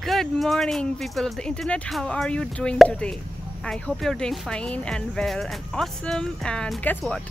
Good morning, people of the internet. How are you doing today? I hope you're doing fine and well and awesome. And guess what?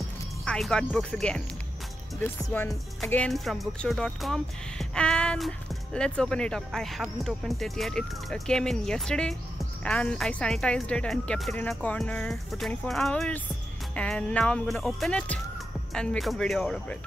I got books again. This one again from bookchor.com. And let's open it up. I haven't opened it yet. It uh, came in yesterday and I sanitized it and kept it in a corner for 24 hours. And now I'm gonna open it and make a video out of it.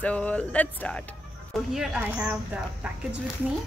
So let's start. So here I have the package with me.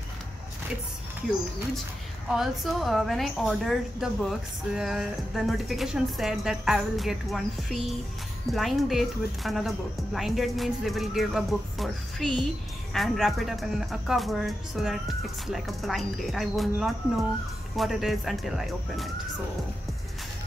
It's huge also uh, when I ordered the books uh, the notification said that I will get one free blind date with another book blind date means they will give a book for free and wrap it up in a cover so that it's like a blind date. I will not know what it is until I open it. So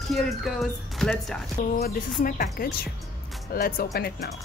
here it goes. Let's start. So this is my package. Let's open it now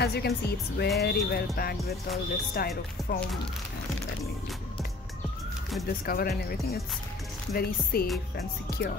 as you can see it's very well packed with all this styrofoam with this cover and everything it's very safe and secure.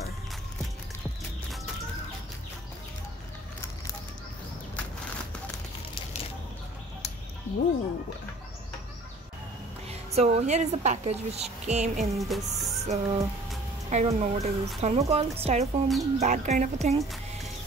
Woo. so here is the package which came in this uh, I don't know what it is thermocol styrofoam bag kind of a thing.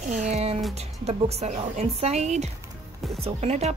And the books are all inside let's open it up.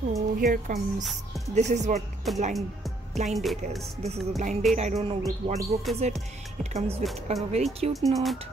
So here comes this is what the blind blind date is. This is a blind date. I don't know what book is it. It comes with a very cute note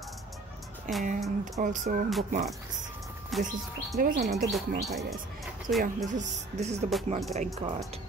and also bookmarks. This is there was another bookmark i guess. So yeah this is this is the bookmark that i got.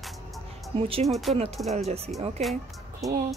Muchi hoto nathulal jasi. Okay cool.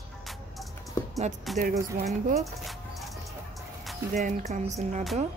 That there goes one book. Then comes another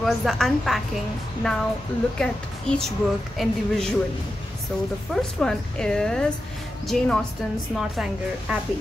was the unpacking. Now look at each book individually. So the first one is Jane Austen's Northanger Abbey.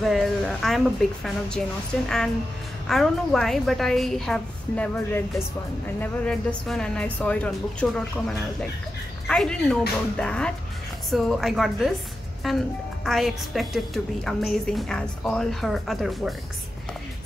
Well I am a big fan of Jane Austen and I don't know why but I have never read this one. I never read this one and I saw it on bookchor.com and I was like I didn't know about that. So I got this and I expect it to be amazing as all her other works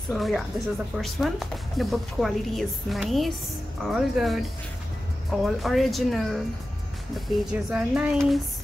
so yeah this is the first one. The book quality is nice all good all original. The pages are nice.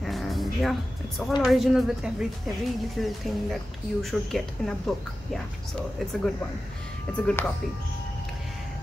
And yeah it's all original with every every little thing that you should get in a book. Yeah so it's a good one. It's a good copy.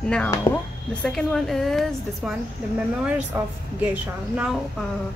Now the second one is this one the memoirs of geisha. Now uh,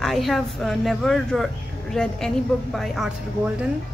i have uh, never read any book by arthur golden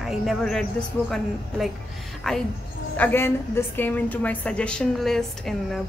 I never read this book and like I again this came into my suggestion list in uh,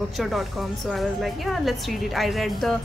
so I was like yeah let's read it. I read the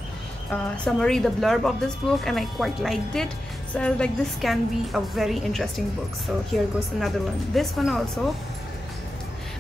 uh, summary the blurb of this book and I quite liked it. So I was like this can be a very interesting book. So here goes another one. This one also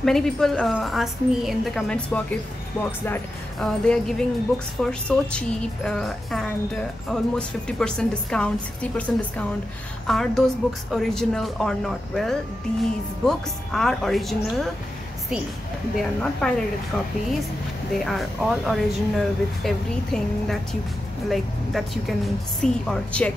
many people uh, ask me in the comments box if box that uh, they are giving books for so cheap uh, and uh, almost 50% discount 60% discount. Are those books original or not? Well these books are original. See they are not pirated copies. They are all original with everything that you like that you can see or check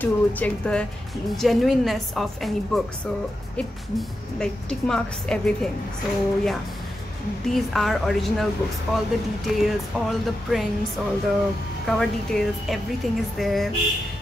to check the genuineness of any book. So it like tick marks everything. So yeah these are original books. All the details all the prints all the cover details everything is there.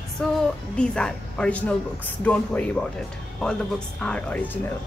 So these are original books. Don't worry about it. All the books are original.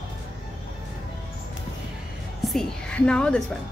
See now this one.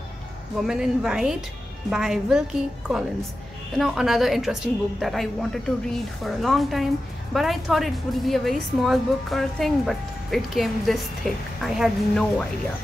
Woman in white by wilkie collins. Now another interesting book that i wanted to read for a long time but i thought it would be a very small book or thing but it came this thick. I had no idea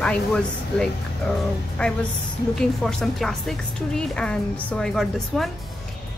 i was like uh, i was looking for some classics to read and so i got this one.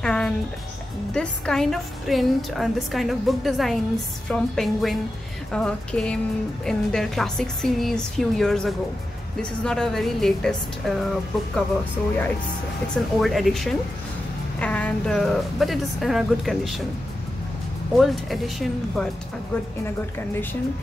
And this kind of print and this kind of book designs from penguin uh, came in their classic series few years ago. This is not a very latest uh, book cover so yeah it's it's an old edition. And uh, but it is in a good condition. Old edition but a good in a good condition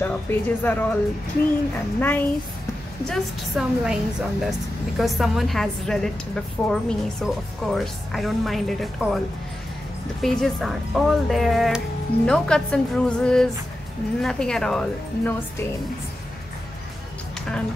the pages are all clean and nice. Just some lines on this because someone has read it before me so of course I don't mind it at all. The pages are all there no cuts and bruises nothing at all no stains. And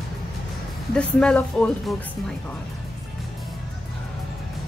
the smell of old books my god.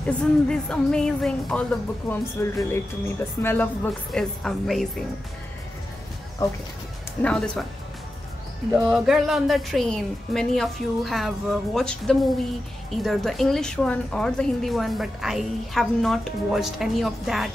Isn't this amazing? All the bookworms will relate to me. The smell of books is amazing. Okay now this one. The girl on the train. Many of you have uh, watched the movie either the english one or the hindi one but i have not watched any of that.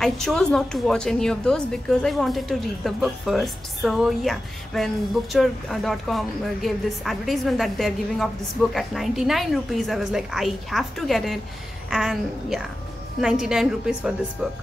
I chose not to watch any of those because i wanted to read the book first. So yeah when bookchor.com uh, gave this advertisement that they're giving off this book at 99 rupees i was like i have to get it. And yeah 99 rupees for this book.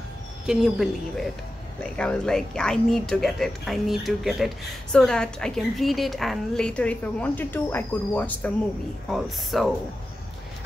Can you believe it like i was like i need to get it. I need to get it so that i can read it and later if i wanted to i could watch the movie also.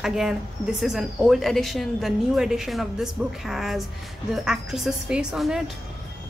Again this is an old edition. The new edition of this book has the actress's face on it.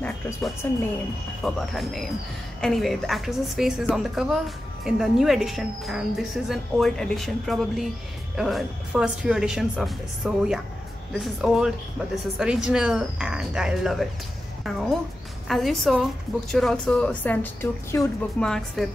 The actress what's her name? I forgot her name. Anyway the actress's face is on the cover in the new edition and this is an old edition probably uh, first few editions of this. So yeah this is old but this is original and i love it now. As you saw bookchor also sent two cute bookmarks with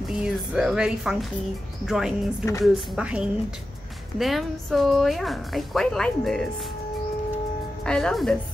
these uh, very funky drawings doodles behind them. So yeah i quite like this. I love this.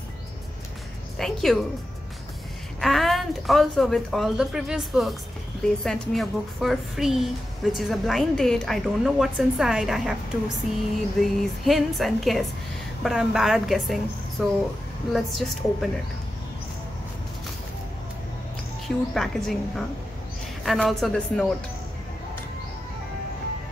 Thank you. And also with all the previous books they sent me a book for free which is a blind date. I don't know what's inside. I have to see these hints and guess but i'm bad at guessing. So let's just open it cute packaging huh? And also this note.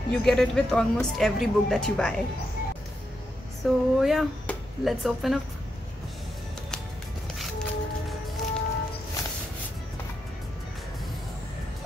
You get it with almost every book that you buy. So yeah let's open up.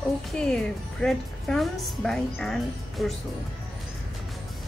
Okay breadcrumbs by Anne Ursu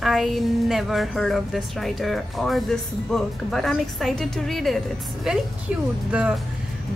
I never heard of this writer or this book but I'm excited to read it. It's very cute. The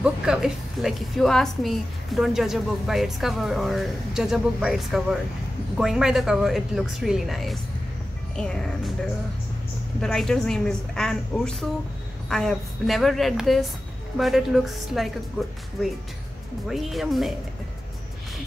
book if like if you ask me don't judge a book by its cover or judge a book by its cover going by the cover it looks really nice and uh, the writer's name is Anne Ursu I have never read this but it looks like a good wait wait a minute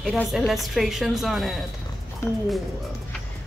it has illustrations on it cool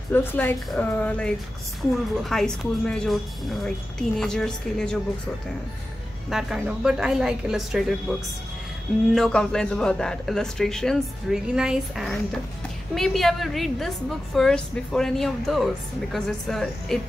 looks like uh, like school high school में जो like teenagers के लिए जो books होते हैं that kind of but i like illustrated books. No complaints about that. Illustrations really nice and maybe i will read this book first before any of those because it's a it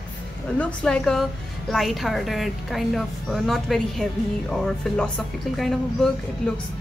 looks like a light-hearted kind of uh, not very heavy or philosophical kind of a book. It looks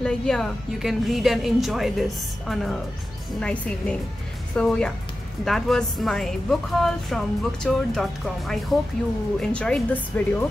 like yeah you can read and enjoy this on a nice evening. So yeah that was my book haul from bookchor.com i hope you enjoyed this video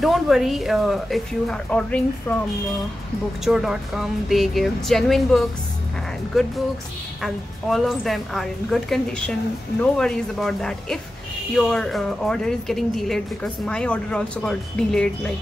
don't worry uh, if you are ordering from uh, bookchor.com they give genuine books and good books and all of them are in good condition. No worries about that. If your uh, order is getting delayed because my order also got delayed like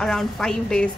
around five days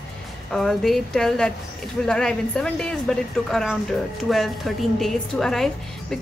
uh, they tell that it will arrive in seven days but it took around uh, 12 13 days to arrive.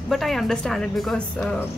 But i understand it because um,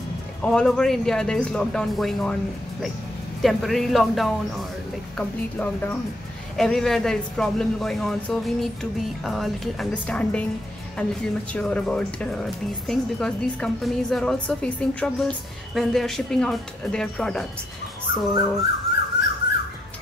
all over india there is lockdown going on like temporary lockdown or like complete lockdown. Everywhere there is problem going on so we need to be a little understanding and little mature about uh, these things because these companies are also facing troubles when they are shipping out their products. So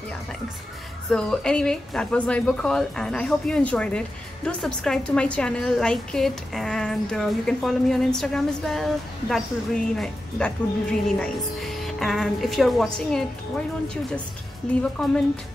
yeah thanks. So anyway that was my book haul and i hope you enjoyed it. Do subscribe to my channel like it and uh, you can follow me on instagram as well. That would really that would be really nice and if you're watching it why don't you just leave a comment?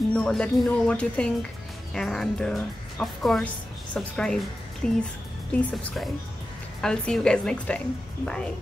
No let me know what you think. And uh, of course subscribe. Please please subscribe. I'll see you guys next time. Bye